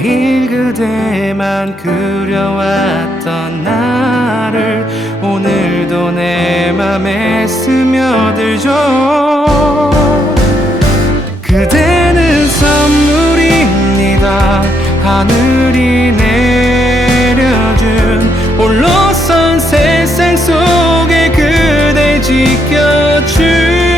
매일 그대만 그려왔던 나를 오늘도 내 맘에 스며들죠.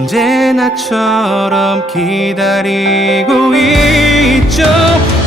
언제나처럼 기다리고 있죠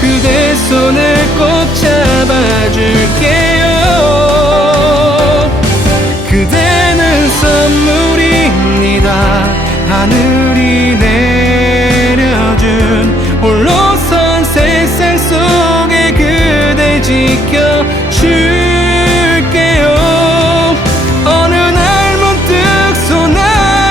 그대 손을 꼭 잡.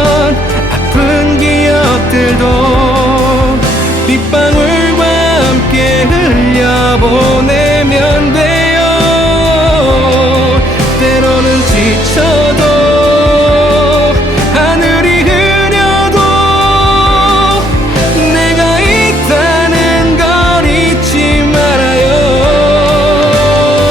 아픈 기억들도 빗방울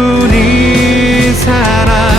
주님 사랑.